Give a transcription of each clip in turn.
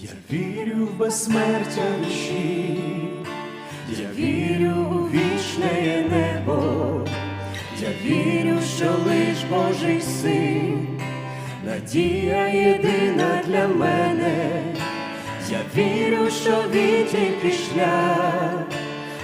Я вірю в безсмертя душі, я вірю у вічне небо, я вірю, що лиш Божий син, надія єдина для мене, я вірю, що він тільки шлях,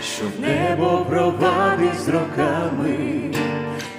що в небо провадить з роками,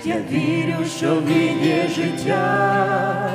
я вірю, що він є життя,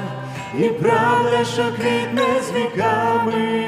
і правда, що квітне з віками.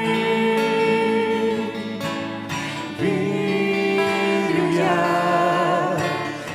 Вірю я,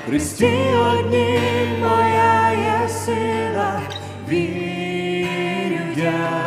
Христі одні моя є сила, вірю я,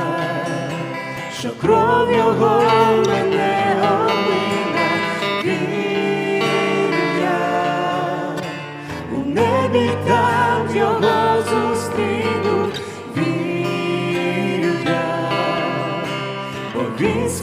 що кров його мене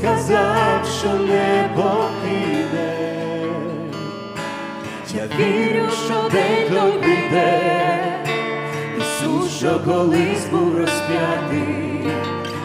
сказав, що не покине. Я вірю, що день той прийде, Ісус, що колись був розп'ятий,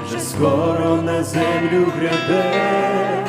вже скоро на землю гряде,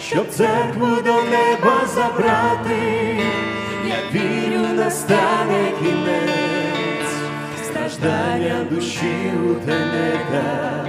щоб церкву до неба забрати, я вірю, настане кінець, страждання душі у тенетах,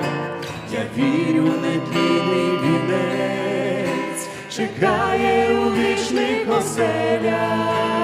я вірю, нетлінний вінець, чекає у вічних оселях.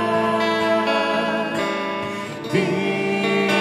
Вірю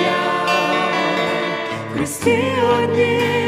я, в Христі однім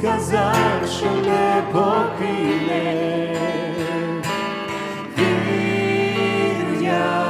сказав, що не покине. Вірю я,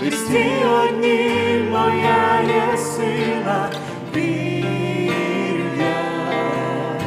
Христі одні моя є сила, вірю я,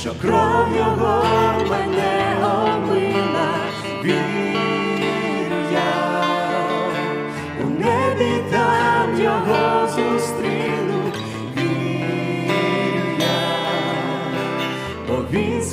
що кров його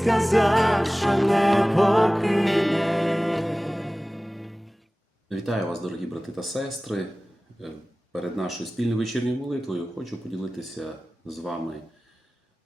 сказав, що не покине. Вітаю вас, дорогі брати та сестри. Е, Перед нашою спільною вечірньою молитвою хочу поділитися з вами е,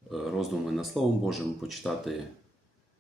роздумами над Словом Божим, почитати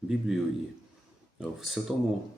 Біблію і в святому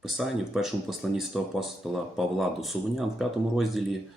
Писанні, в першому посланні святого апостола Павла до Солунян, в п'ятому розділі,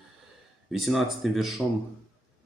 18 віршом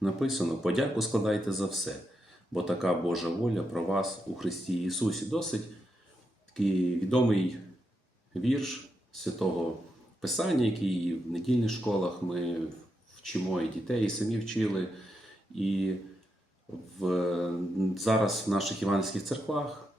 написано: Подяку складайте за все, бо така Божа воля про вас у Христі Ісусі. Досить такий відомий вірш святого Писання, який в недільних школах ми вчимо і дітей, і самі вчили. І в, зараз в наших іванських церквах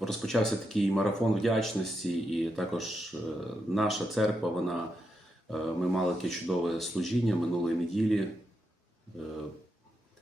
розпочався такий марафон вдячності, і також е, наша церква, вона, е, ми мали таке чудове служіння минулої неділі е,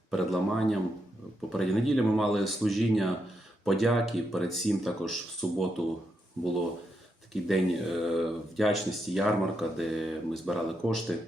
перед ламанням. Попередньої неділі ми мали служіння подяки. Перед цим також в суботу було такий день е, вдячності, ярмарка, де ми збирали кошти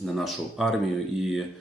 на нашу армію. І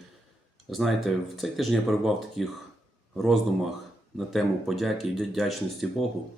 знаєте, в цей тиждень я перебував в таких роздумах на тему подяки і вдячності Богу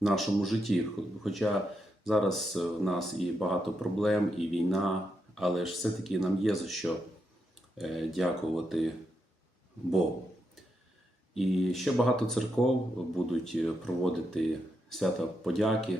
в нашому житті. Хоча зараз в нас і багато проблем, і війна, але ж все-таки нам є за що е, дякувати Богу. І ще багато церков будуть е, проводити свята подяки.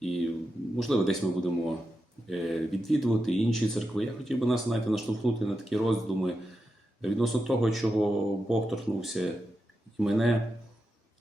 І, можливо, десь ми будемо е, відвідувати інші церкви. Я хотів би нас знаєте, наштовхнути на такі роздуми відносно того, чого Бог торкнувся і мене.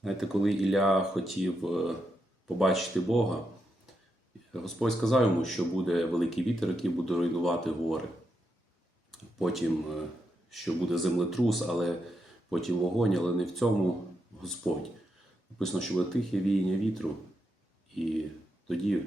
Знаєте, коли Ілля хотів е, побачити Бога, Господь сказав йому, що буде великий вітер, який буде руйнувати гори. Потім, що буде землетрус, але потім вогонь, але не в цьому Господь. Написано, що буде тихе віяння вітру, і тоді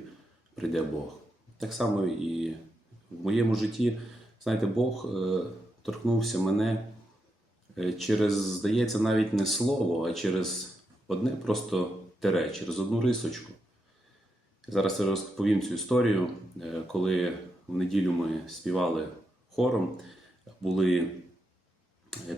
прийде Бог. Так само і в моєму житті, знаєте, Бог е, торкнувся мене е, через, здається, навіть не слово, а через одне просто тере, через одну рисочку. Зараз я розповім цю історію, е, коли в неділю ми співали хором, були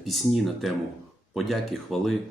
пісні на тему подяки, хвали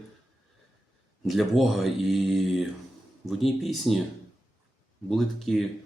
для Бога. І в одній пісні були такі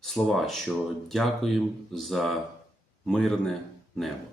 слова, що дякуємо за мирне небо.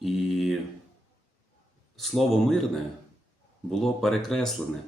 І слово мирне було перекреслене,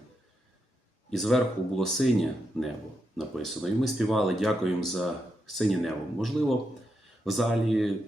і зверху було синє небо написано. І ми співали дякуємо за синє небо. Можливо, в залі,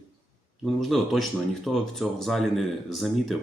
ну неможливо точно, ніхто в цього в залі не замітив,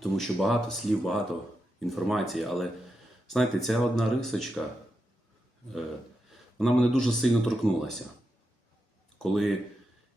тому що багато слів, багато інформації. Але знаєте, ця одна рисочка, е, вона мене дуже сильно торкнулася. Коли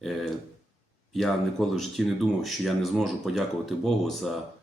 е, я ніколи в житті не думав, що я не зможу подякувати Богу за,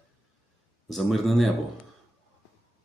за мирне небо.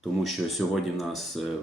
Тому що сьогодні в нас е,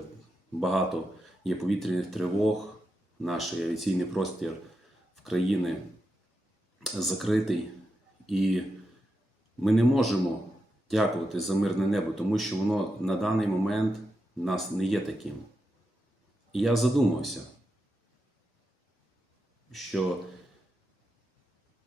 багато є повітряних тривог, наш авіаційний простір в країни закритий, і ми не можемо дякувати за мирне небо, тому що воно на даний момент нас не є таким. І я задумався, що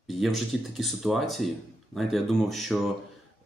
є в житті такі ситуації. Знаєте, я думав, що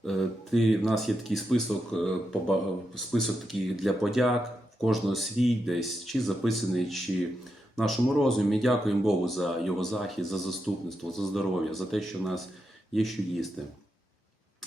е, ти, в нас є такий список, е, список такий для подяк, в кожного свій десь, чи записаний, чи нашому розумі. Дякуємо Богу за його захист, за заступництво, за здоров'я, за те, що в нас є що їсти,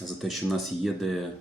за те, що в нас є де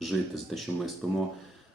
жити, за те, що ми спимо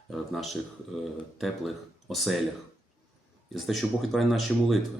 е, в наших е, теплих оселях, і за те, що Бог на наші молитви.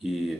І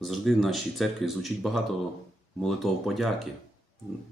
завжди в нашій церкві звучить багато молитов подяки.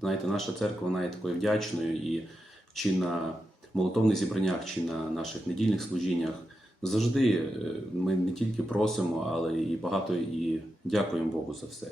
Знаєте, наша церква вона є такою вдячною і чи на молитовних зібраннях, чи на наших недільних служіннях завжди е, ми не тільки просимо, але і багато і дякуємо Богу за все.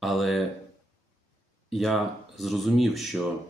Але я зрозумів, що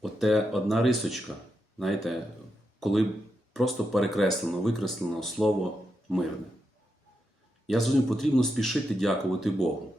оте одна рисочка, знаєте, коли просто перекреслено, викреслено слово мирне. Я зрозумів, потрібно спішити дякувати Богу.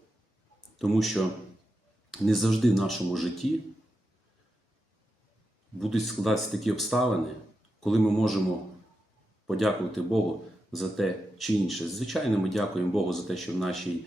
Тому що не завжди в нашому житті будуть складатися такі обставини, коли ми можемо подякувати Богу за те чи інше. Звичайно, ми дякуємо Богу за те, що в нашій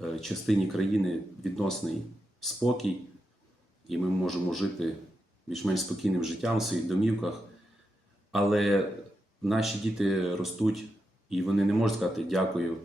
е, частині країни відносний спокій, і ми можемо жити більш-менш спокійним життям в своїх домівках. Але наші діти ростуть, і вони не можуть сказати дякую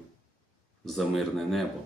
за мирне небо.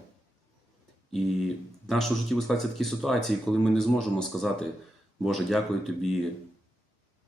І в нашому житті складаються такі ситуації, коли ми не зможемо сказати, Боже, дякую тобі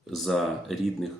за рідних,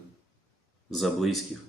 за близьких.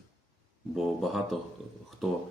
Бо багато хто,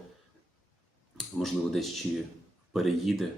можливо, десь чи переїде,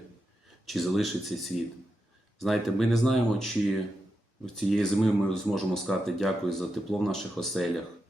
чи залишить цей світ. Знаєте, ми не знаємо, чи цієї зими ми зможемо сказати дякую за тепло в наших оселях,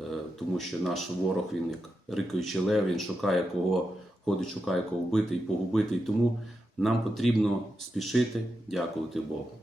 Е, тому що наш ворог, він як рикаючий лев, він шукає кого ходить, шукає кого вбити і погубити. І тому нам потрібно спішити дякувати Богу.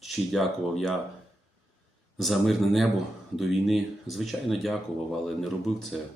Чи дякував я за мирне небо до війни? Звичайно, дякував, але не робив це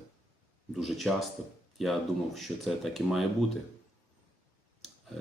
дуже часто. Я думав, що це так і має бути. Е,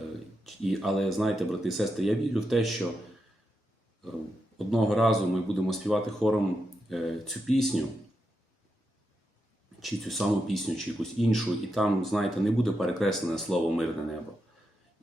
І, але знаєте, брати і сестри, я вірю в те, що е, одного разу ми будемо співати хором е, цю пісню, чи цю саму пісню, чи якусь іншу, і там, знаєте, не буде перекреслене слово мирне небо.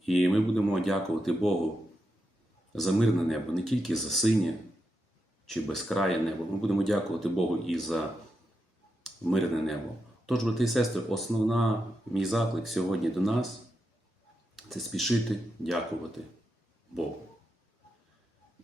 І ми будемо дякувати Богу за мирне небо, не тільки за синє чи безкрає небо. Ми будемо дякувати Богу і за мирне небо. Тож, брати і сестри, основна мій заклик сьогодні до нас це спішити дякувати Богу.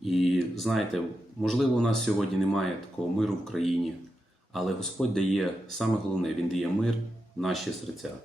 І знаєте, можливо, у нас сьогодні немає такого миру в країні, але Господь дає саме головне, Він дає мир в наші серця.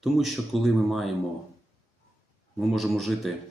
Тому що коли ми маємо, ми можемо жити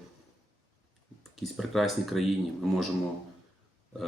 в якійсь прекрасній країні, ми можемо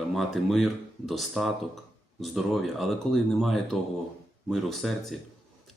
мати мир, достаток, здоров'я, але коли немає того миру в серці,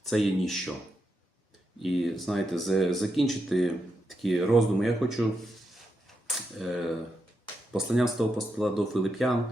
це є ніщо. І знаєте, закінчити такі роздуми я хочу е, посланням з того апостола до Филип'ян,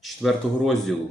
4 розділу,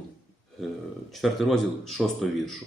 е, 4 розділ 6 віршу.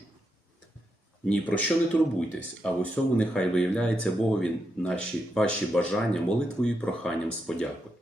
Ні про що не турбуйтесь, а в усьому нехай виявляється Богові наші, ваші бажання молитвою і проханням з подякою.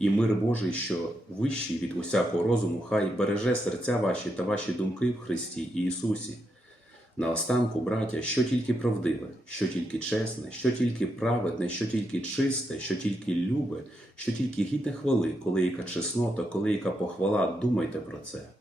І мир Божий, що вищий від усякого розуму, хай береже серця ваші та ваші думки в Христі і Ісусі. Наостанку, браття, що тільки правдиве, що тільки чесне, що тільки праведне, що тільки чисте, що тільки любе, що тільки гідне хвали, коли яка чеснота, коли яка похвала, думайте про це.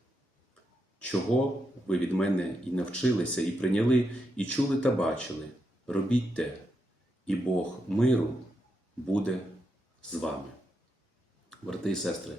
Чого ви від мене і навчилися, і прийняли, і чули та бачили, робіть те, і Бог миру буде з вами. Брати і сестри,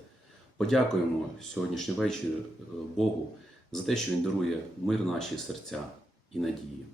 подякуємо сьогоднішній вечір е, Богу за те, що Він дарує мир наші серця і надії.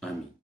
Амінь.